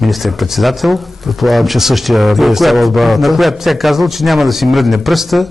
министър-председател, Предполагам, че същия министър на която, на която тя е казала, че няма да си мръдне пръста,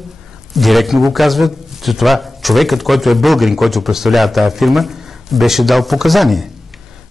директно го казва, че това човекът, който е българин, който представлява тази фирма, беше дал показание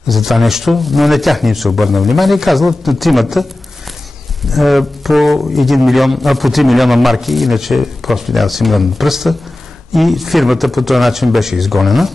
за това нещо, но на тях не им се обърна внимание и казала на тримата е, по, 1 милион, а, по 3 милиона марки, иначе просто няма да си мръдне пръста. И фирмата по този начин беше изгонена.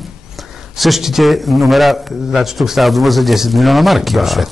Същите номера, значи тук става дума за 10 милиона марки. Да.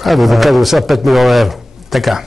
Хайде да кажем сега 5 милиона евро. Така.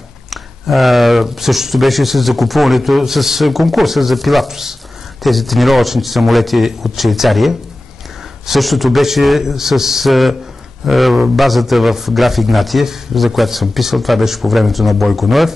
А, същото беше с закупуването, с конкурса за Пилатус. Тези тренировъчни самолети от Швейцария. Същото беше с а, а, базата в Граф Игнатиев, за която съм писал. Това беше по времето на Бойко Ноев,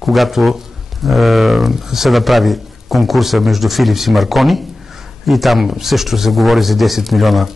когато а, се направи конкурса между Филипс и Маркони. И там също се говори за 10 милиона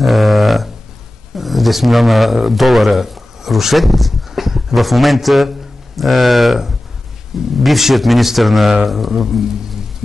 а, 10 милиона долара рушвет. В момента е, бившият министр на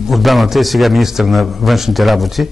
отбраната е сега министр на външните работи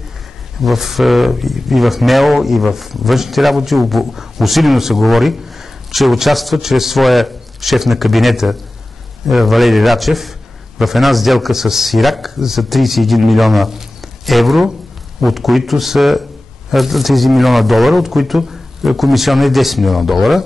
в, е, и в МЕО, и в външните работи усилено се говори, че участва чрез своя шеф на кабинета е, Валери Рачев в една сделка с Ирак за 31 милиона евро, от които са е, 30 милиона долара, от които е, комисиона е 10 милиона долара.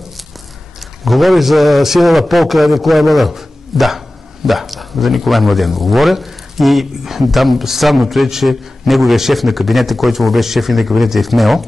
Говори за сина на полка Николай Младенов. Да, да, за Николай Младенов говоря. И там странното е, че неговия шеф на кабинета, който му беше шеф и на кабинета е в МЕО,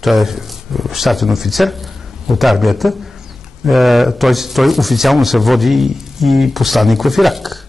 той е щатен офицер от армията, е, той, той официално се води и посланник в Ирак.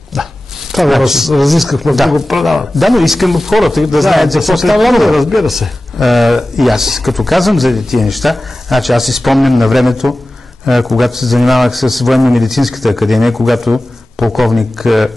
Да. Това го Значи- раз, разискахме Да. друго предаване. Да, но искам хората да знаят за какво става дума. Разбира се. А, и аз, като казвам за тия неща, значи аз си спомням на времето, а, когато се занимавах с военно-медицинската академия, когато полковник а,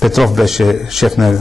Петров беше шеф на,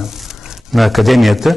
на академията,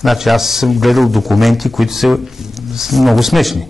значи аз съм гледал документи, които са много смешни.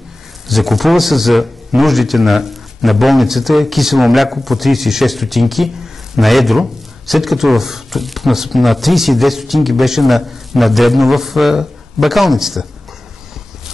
Закупува се за нуждите на, на болницата кисело мляко по 36 стотинки на едро, след като в, на, на 32 стотинки беше на, на дребно в а, бакалницата.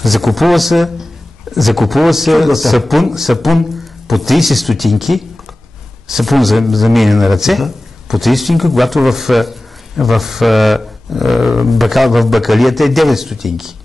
Закупува се, закупува се Чудата. сапун, сапун по 30 стотинки, сапун за, за миене на ръце, по 30 стотинки, когато в, е, в, а, бакал, в бакалията е 9 стотинки.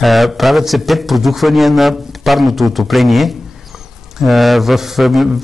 А, правят се 5 продухвания на парното отопление в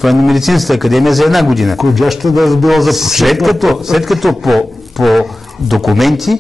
Военно-медицинската академия за една година. Коджаща да е било за След като, след като по, по документи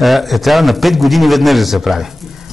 е, трябва на 5 години веднъж да се прави.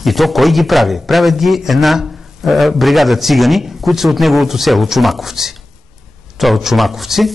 И то кой ги прави? Правят ги една е, бригада цигани, които са от неговото село, Чумаковци. Това е от Чумаковци.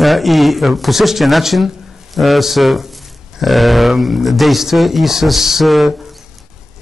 Е, и е, по същия начин е, са е, действа и с,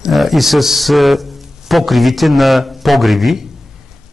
е, и с е, покривите на погреби,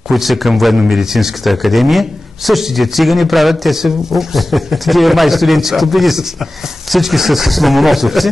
които са към военно-медицинската академия. Същите цигани правят, те са такива майстори енциклопедисти. Всички са с ломоносовци.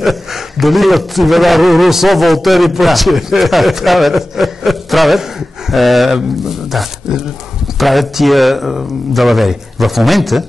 Дали имат имена Ру- Русо, Волтер и прочие. Да, правят, правят, е, да, правят тия е, далавери. В момента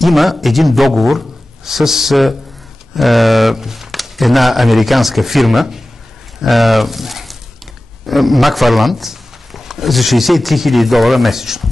има един договор с е, една американска фирма Макфарланд за 63 000 долара месечно.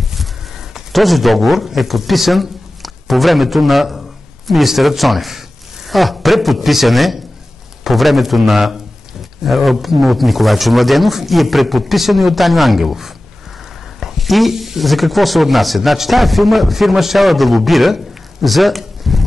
Този договор е подписан по времето на министъра Цонев. А, Преподписане по времето на е, от Николайчо Младенов и е преподписано и от Аню Ангелов. И за какво се отнася? Значи тази фирма, фирма щяла да лобира за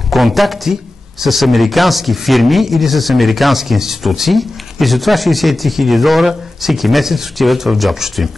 контакти с американски фирми или с американски институции и затова 63 000 долара всеки месец отиват в джобчето им.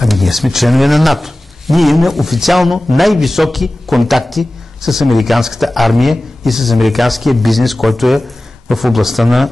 Ами ние сме членове на НАТО. Ние имаме официално най-високи контакти с американската армия и с американския бизнес, който е в областта на,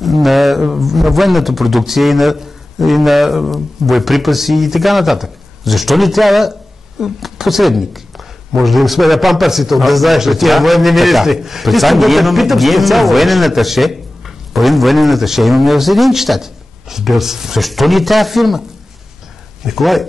на, на военната продукция и на, и на боеприпаси и така нататък. Защо ни трябва посредник? може да им сменя памперсите, да знаеш, на тия военни министри. Искам да те питам ние имаме военен аташе, военен, военен аташе имаме в Съединените щати. Защо ни е тази фирма? Николай,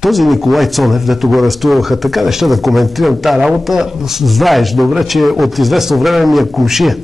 този Николай Цонев, дето го арестуваха така, не ще да коментирам тази работа, знаеш добре, че от известно време ми е кушия.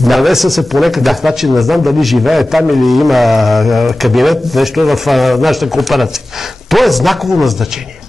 Навеса се по някакъв начин, не знам дали живее там или има кабинет, нещо в нашата кооперация. То е знаково назначение.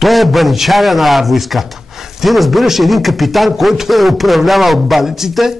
Той е баничаря на войската. Ти разбираш един капитан, който е управлявал баниците,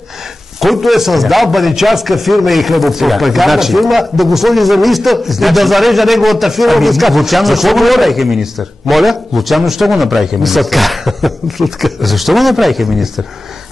който е създал баничарска фирма и хлебопропагарна значи- фирма, да го сложи за министър и Значи- да зарежда неговата фирма Ами. Лучано, За защо го направиха министър? Моля? Лучано, защо го направиха министър? Защо го направиха министър?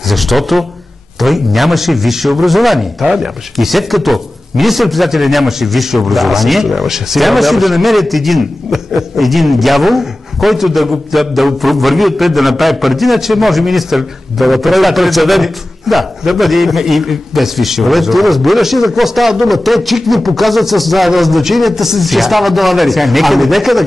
Защото той нямаше висше образование. Да, нямаше. И след като министър-председателя нямаше висше образование, също нямаше. Сега трябваше нямаше. да намерят един, един дявол, който да, го, да, да върви отпред да направи партина, че може министър Да направи прецедент. Да, да бъде и, и, без висше Абе, ти образование. разбираш ли за какво става дума? Те чик ни показват с назначенията си, че стават да навери. сега нека ами да- нека да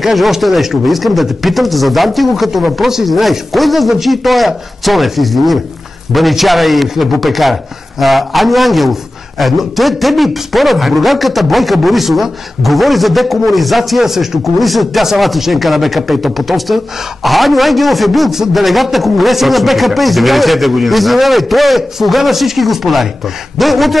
кажа още нещо. Бе, искам да те питам, да задам ти го като въпрос и знаеш. Кой назначи този Цонев, извини ме? Баничара и хлебопекара. А, Ангелов. Едно, те, те ми спорят, другарката Бойка Борисова говори за декомунизация срещу комунистите, тя самата е членка на БКП и то потомства, а Аню Ангелов е бил делегат на конгреса на БКП. Извинявай, 90-та година, да. извинявай, той е слуга на всички господари. Да, утре, Това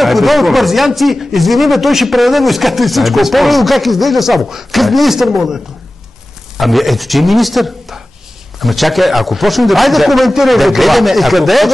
е ако дойдат парзианци, извини ме, той ще предаде войската и всичко. безспорно. Помня как изглежда само. Министър да е той. Ами ето, че е министър. Ама чакай, ако почнем да... Айде да коментирай да това. гледаме, И ако къде е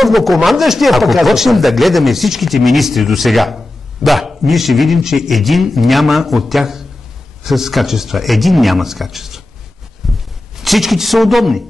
Ако пък аз почнем да гледаме всичките министри до сега, да, ние ще видим, че един няма от тях с качества. Един няма с качества. Всичките са удобни.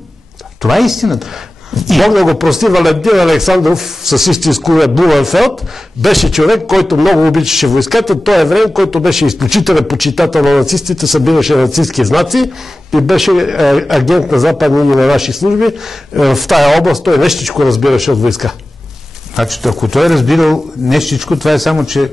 Това е истината. Бог да го прости, Валентин Александров с истинско е Блуменфелд беше човек, който много обичаше войската. Той е време, който беше изключителен почитател на нацистите, събираше нацистски знаци и беше е, агент на западни и на наши служби. Е, в тая област той нещичко разбираше от войска. Значи, ако той е разбирал нещичко, това е само, че,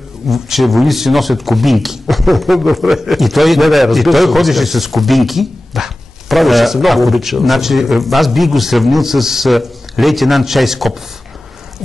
че войниците носят кубинки. Добре. И той, Не, не, и той ходеше с кубинки. Да. Правеше се, много обича. Значи, е, аз би го сравнил с е, лейтенант Чайс Копов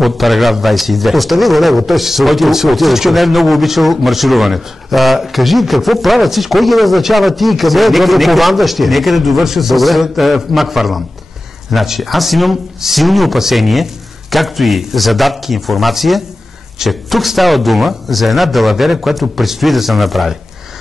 от параграф 22. Остави го него, той си се отива. си от отива всичко най-много обичал маршируването. А, кажи, какво правят всички? Кой ги назначава ти и къде е главнокомандващия? нека да довърша с Добре. а, Макфарлан. Значи, аз имам силни опасения, както и задатки информация, че тук става дума за една далавера, която предстои да се направи.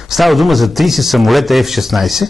Става дума за 30 самолета F-16,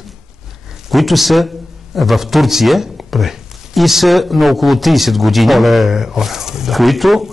които са в Турция Добре. и са на около 30 години, Оле, оле, да. които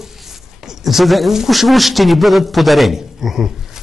за да, уж, уж ще ни бъдат подарени.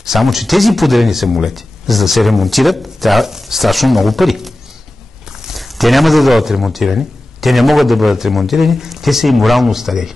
Само, че тези подарени самолети, за да се ремонтират, трябва страшно много пари. Те няма да бъдат ремонтирани, те не могат да бъдат ремонтирани, те са и морално устарели.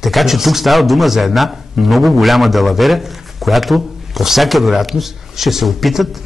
Така че тук става дума за една много голяма далавера, която по всяка вероятност ще се опитат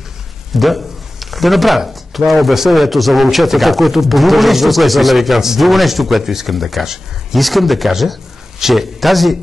да, да направят. Това е обяснението за момчетата, Така, които друго нещо, което, искам- американците. друго нещо, което искам да кажа. Искам да кажа, че тази,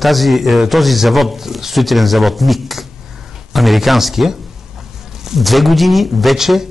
тази, е, този завод, строителен завод МИК, американския, две години вече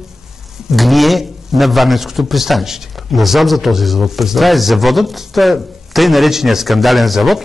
гние на Варненското пристанище. Не знам за този завод, признавам. Това е заводът, това е тъй наречения скандален завод,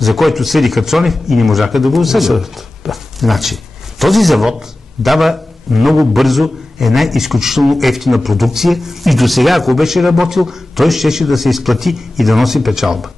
за който съдиха Цонев и не можаха да го осъдят. Да. Значи, този завод дава много бързо една изключително ефтина продукция и до сега, ако беше работил, той щеше да се изплати и да носи печалба.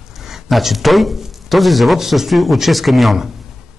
Значи, той, този завод се състои от 6 камиона.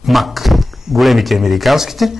МАК, големите американските,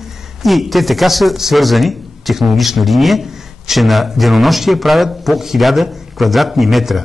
и те така са свързани, технологична линия, че на денонощие правят по 1000 квадратни метра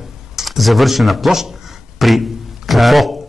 завършена площ при какво?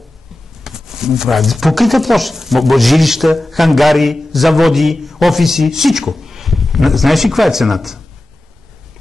Правят покрита площ. Жилища, хангари, заводи, офиси, всичко. Знаеш ли каква е цената?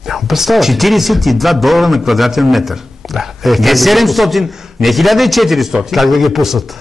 Нямам представа. 42 долара на квадратен метър. Да. Е, Не да ги, 700, не 1400, как да ги пуснат?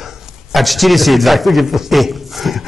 а 42. Как да ги пуснат? Е,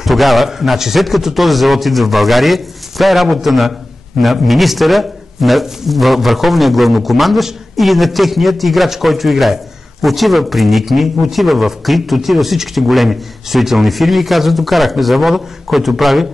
тогава, значи след като този завод идва в България, това е работа на, на министъра, на въ- върховния главнокомандващ или на техният играч, който играе. Отива при Никми, отива в Крит, отива всичките големи строителни фирми и казва, докарахме завода, който прави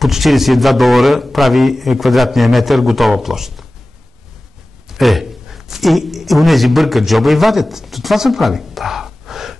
по 42 долара прави е, квадратния метър готова площ. Е, И, и унези бъркат джоба и вадят. То Това се прави. да.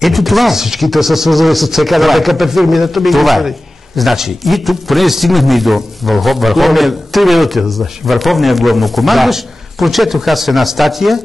Ето това е. Всичките са свързани с ЦК на е. БКП фирмите. Ми Това ги е. Значи, и тук, понеже стигнахме и до върхов, върховния, три минути, да знаеш. върховния главнокомандващ, прочетох аз една статия,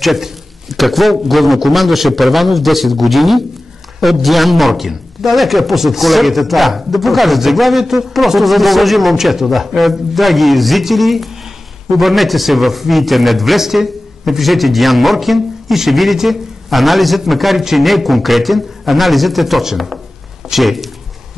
Четири. Какво главнокомандваше Първанов 10 години от Диан Моркин. Да, нека пуснат колегите това. Да, да покажат заглавието. Просто за да уважим момчето, да. Е, Драги зрители, обърнете се в интернет, влезте, напишете Диан Моркин и ще видите анализът, макар и че не е конкретен, анализът е точен. Че,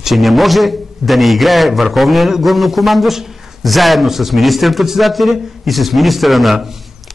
че не може да не играе върховния главнокомандващ заедно с министър-председателя и с министъра на,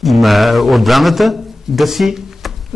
на отбраната да си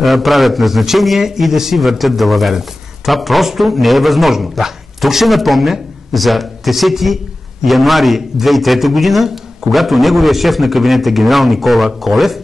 а, правят назначение и да си въртят далаверата. Това просто не е възможно. Да. Тук ще напомня за 10 януари 2003 година, когато неговия шеф на кабинета генерал Никола Колев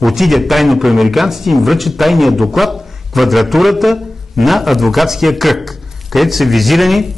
отиде тайно при американците и им връчи тайния доклад квадратурата на адвокатския кръг, където са визирани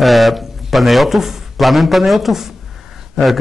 е, Панайотов, Пламен Панайотов, е, е,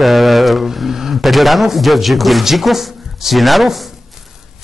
Герджиков. Герджиков, Свинаров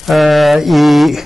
е, и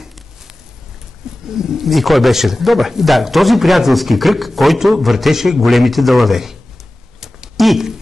и кой беше? Добре. Да, този приятелски кръг, който въртеше големите далавери. И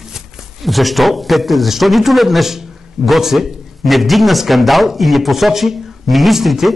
защо, защо нито веднъж Гоце не вдигна скандал и не посочи министрите,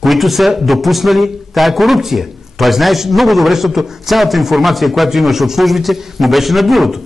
които са допуснали тая корупция? Той знаеш много добре, защото цялата информация, която имаш от службите, му беше на бюрото.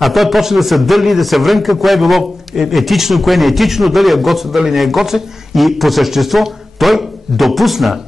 А той почна да се дърли, да се врънка, кое е било е- етично, кое не е етично, дали е Гоце, дали не е Гоце. И по същество той допусна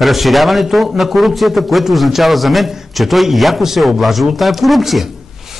разширяването на корупцията, което означава за мен, че той яко се е облажил от тая корупция.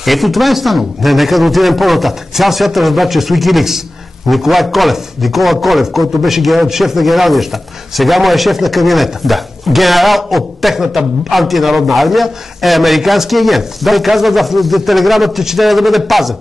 Ето това е станало. Не, нека да отидем по-нататък. Цял свят разбра, че с Wikileaks Николай Колев, Никола Колев, който беше генерал, шеф на генералния щаб, сега му е шеф на кабинета. Да. Генерал от техната антинародна армия е американски агент. Да. Той казва в телеграмата, че трябва да бъде пазен.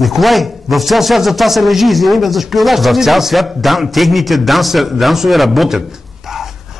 Николай, в цял свят за това се лежи, извини за шпионаж. В цял свят дан, техните данса, дансове работят.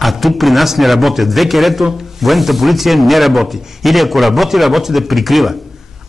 А тук при нас не работят. Векерето военната полиция не работи. Или ако работи, работи да прикрива.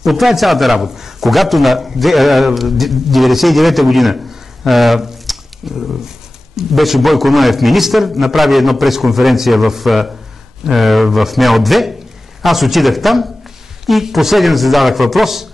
От това е цялата работа. Когато на две- а, д- 99-та година беше Бойко Ноев министър, направи една пресконференция в, в МЕО-2. Аз отидах там и последен зададах въпрос.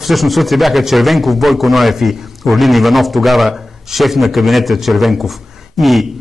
Всъщност утре бяха Червенков, Бойко Ноев и Орлин Иванов, тогава шеф на кабинета Червенков и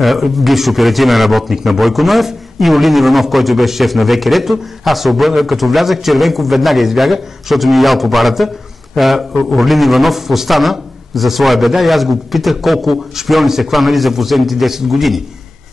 е, бивш оперативен работник на Бойко Ноев и Олин Иванов, който беше шеф на ВКР-то. Аз като влязах, Червенков веднага избяга, защото ми е ял по парата. Е, Орлин Иванов остана, за своя беда и аз го питах колко шпиони се хванали за последните 10 години.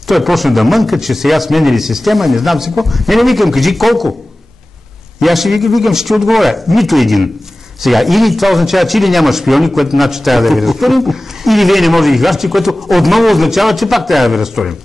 Той почна да мънка, че сега сменили система, не знам си какво. Не, не викам, кажи колко. И аз ще ви викам, ще ти отговоря. Нито един. Сега, или това означава, че или няма шпиони, което значи трябва да ви разтурим, или вие не може да ги хващате, което отново означава, че пак трябва да ви разтурим.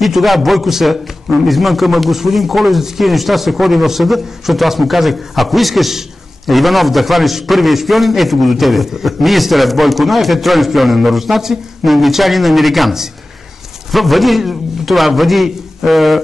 И тогава Бойко се измънка, ма господин Колев за такива неща се ходи в съда, защото аз му казах, ако искаш Иванов да хванеш първия шпионин, ето го до тебе. Министърът Бойко Ноев е троен шпионин на руснаци, на англичани на американци. Въди това, въди е,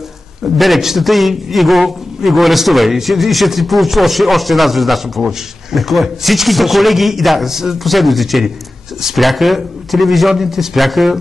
дирекчетата и, и, го, и го арестувай. И ще, ще ти получиш още, още една звезда ще получиш. Кой? Всичките Също. колеги, да, последно изречение, спряха телевизионните, спряха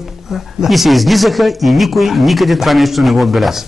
да. и се излизаха и никой никъде това нещо не го отбеляза.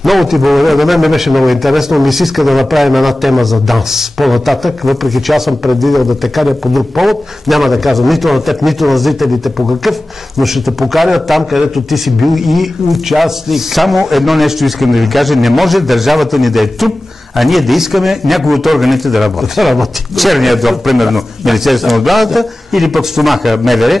Много ти благодаря. На мен ми беше много интересно. Ми се иска да направим една тема за данс по-нататък, въпреки че аз съм предвидел да те каня по друг повод. Няма да казвам нито на теб, нито на зрителите по какъв, но ще те поканя там, където ти си бил и участник. Само едно нещо искам да ви кажа. Не може държавата ни да е труп, а ние да искаме някой от органите да работи. Да работи. Черният дрог, примерно, Министерството на отбраната, или пък стомаха МВР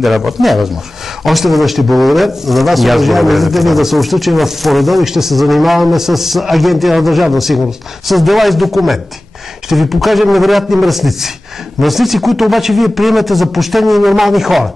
да работи. Не е възможно. Още веднъж ти благодаря. За вас, уважаеми зрители, да съобща, че в понеделник ще се занимаваме с агенти на държавна сигурност, с дела и с документи. Ще ви покажем невероятни мръсници. Мръсници, които обаче вие приемате за почтени и нормални хора.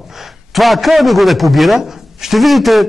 Това акъла ми го не побира. Ще видите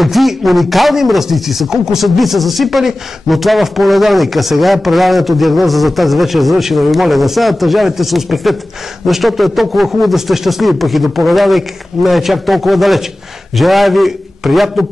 какви уникални мръсници са, колко съдби са засипали, но това в понеделник. А сега предаването диагноза за тази вечер е завършено. Ви моля, не се тъжавайте се успехнете, защото е толкова хубаво да сте щастливи, пък и до понеделник не е чак толкова далеч. Желая ви приятно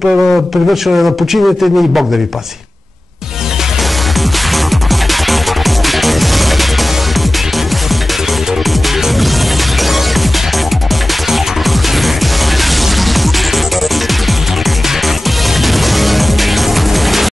привършване на почините ни и Бог да ви паси.